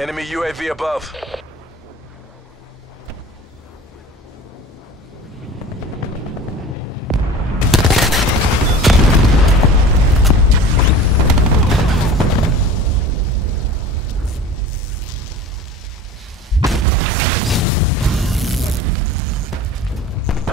Enemy UAV above.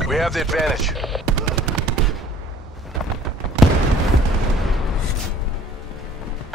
We have the advantage.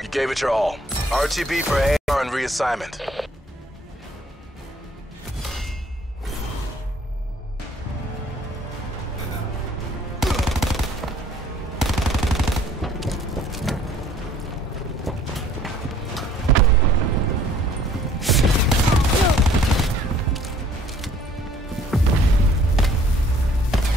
You gave it your all. RTB for AR and reassignment.